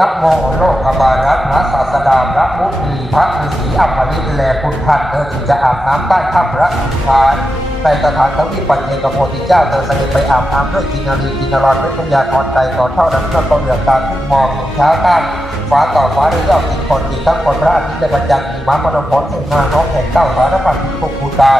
นักโมโลกบารัตนะศาสดาพระมุนีพระฤาษีอมฤตแลคุณท่านเธอจึงจะอาบน้ำใต้ถ้ำพระอินทานในสถานทวีปัญเยกโพธิเจ้าเธอเสด็จไปอาบน้ำด้วยกินนารีกินนารอนด้วยปัญญาทอนใจต่อเท่านั้นก็ต้องเหลือการขึ้นมองเห็นเช้าตั้ง ฟ้าต่อฟ้าได้ยอดกินคนอีกทั้งคนพระอาทิตย์ได้บรรจักษ์มีม้ามรพลเสนาน้องแห่งเก้าสารพันธุ์ภูภูกา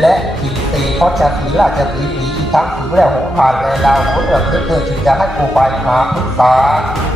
และขีตีพชสีราชสีผีอีกทั้งถึงแล้วหงผ่านแลลาวหัวเรื่องเธอจึงจะให้กูไปหาปรึกษา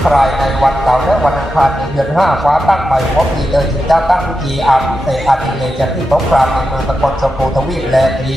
ใครในวันเสาร์และวันอังคารในเดือนห้าฟ้าตั้งใหม่หัวปีเดินจึงจะตั้งพิธีอาภิเษกอาทิเลจะที่สงครามในเมืองตะกอนชมพูทวีปแลที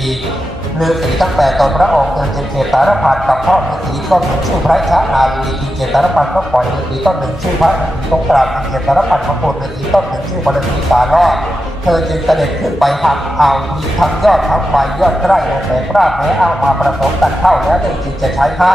เลือสีตั้งแต่ตอนพระองค์เดินเจนเจตารพันกับพ่อฤาษีก็หนึ่งชื่อพระชานาลีเจตารพันก็ปล่อยฤาษีต้นหนึ่งชื่อพระฤาษีสงครามกินเจตารพันของโพฤาษีต้นหนึ่งชื่อพระฤาษีตาลอดเธอจึงเสด็จขึ้นไปหักเอามีทั้งยอดทั้งใบยอดใกล้ละแสงราบแม้เอามาผสมกันเข้าแล้วจึงจะใช้ให้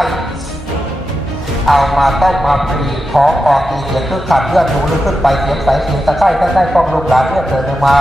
เอามาต้มมาปรีของออกตีเสียงคึกขัดเลือดดูลึกขึ้นไปเสียงใสเสียงตะไคร้ตะไคร้ต้องลูกหลานเลือดเดินมา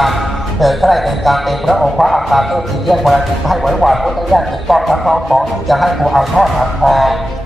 เดินใกล้ในการเป็นพระองค์พระอัครเทพสีเรียกวรจิตให้ไหวหวานพุทธญาติต้องทั้งท้องของที่จะให้กูเอาทอดหันคอ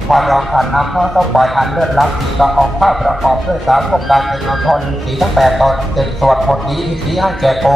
ความรองขันน้ำน้ำต้องปล่อยอันเลือดล้ำสีกระออกผ้าประกอบด้วยสามวงการในนอนทนสีทั้งแปดตอนเจ็ดสวดบทนี้ที่ให้แก่โก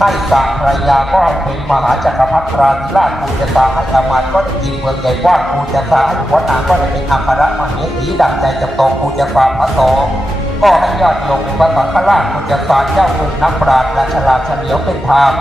ให้สักภรยาก็เป็นมหาจักรพรรดิราธิราชกูจะตาให้อามาตก็ได้ยินเมืองใหญ่กว้างกูจะตาให้หัวนางก็ได้เป็นอัครมเหสีดังใจจะตองกูจะฝาพระสงฆ์ก็ให้ยอดโยมเป็นพระสังฆราชกูจะสาเจ้าคุณนักปราชญ์และฉลาดเฉลียวเป็นธรรม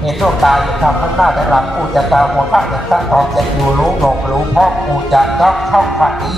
เห็นดวตาอยู่ทำข้างหน้าแต่หลังกูจะตาหัวข้างเด็กข้างทองจะอยู่รู้หลงรู้พ่อกูจะต้องช่องฝันนี้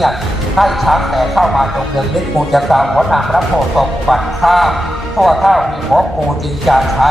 ให้ช้างแต่เข้ามาจงเดินนิดกูจะตาหัวนางพระโพธิ์ทรงฝันข้ามทั่วเท่ามีหัวกูจึงจะใช้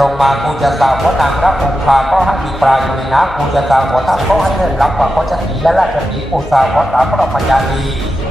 ลงมากูจะสาวหัวนางรับองคาก็ให้มีปลาอยู่ในน้ำกูจะสาวหัวท่านก็ให้เลื่อนรับกว่าพจะสีและราชสีกูสาวหัวสามพระพญาลี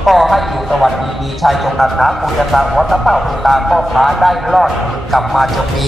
ก็ให้อยู่สวัสดีมีชายจงนันนะกูจะสาวหัวตะเป้าเป็นตาก็พาได้รอดกลับมาจงมี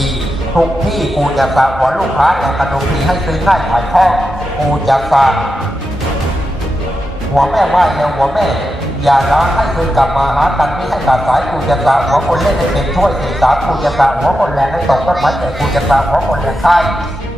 ทุกที่กูจะสาวหัวลูกค้าแห่งกระดุมทีให้ซื้อง่ายขายคล่องกูจะสาวหัวแม่ไหว้แล้วหัวแม่ อย่าร้างให้คืนกลับมาหากันไม่ให้ขาดสายกูจะสาหัวคนเล่นให้เต็มถ้วยเสีสากูจะสาหัวคนแรงให้ตกต้นไม้แต่กูจะสาหัวคนแรงค่าย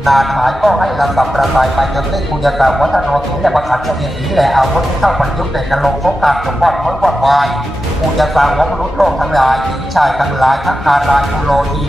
นานหายก็ให้ระสับระสายไปจนเล่นกูจะสาหัวธนโสีและประขันเฉลียสีแหล่เอาวัที่เข้าประยุกต์ในกระโหลกโฟการสมบัติม้อยวัดวายกูจะสาหัวมนุษย์โลกทั้งหลายหญิงชายทั้งหลายทั้งนารายณ์กุโลหี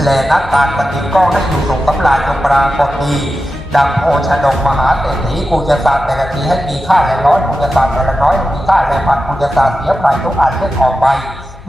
แหล่นักการปฏิก็ให้อยู่ส่งกำลายจงปรากฏดี ดังโอชดงมหาเศรษฐีกูจะสาแต่ละทีให้มีค่าและร้อยกูจะสาแต่ละน้อยมีค่าและพันกูจะสาเสียไปทุกอันเล่นออกไป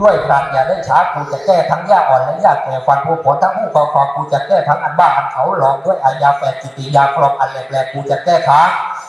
ด้วยพลันอย่าได้ช้ากูจะแก้ทั้งยาอ่อนและยาแก่ฟันผู้ผลทั้งผู้ครองครองกูจะแก้ทั้งอันบ้าอันเขาหลอกด้วยอายาแฝดจิติยาครองอันแหลกแหลกกูจะแก้ค้าง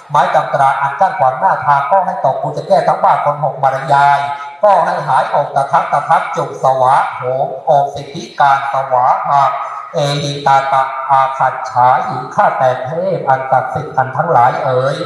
ไม้ตำตราอันกั้นขวางหน้าทางก็ให้ตกกูจะแก้ทั้งบ้าคนหกบรรยาย ก็ให้หายออกตะทักตะทักจุกสวะโหงโอกสิทธิการสวะหาก เอหิตาตะอาขัดฉาอิข้าแต่เทพอันตักดิ์สิทธิ์อันทั้งหลายเอ๋ย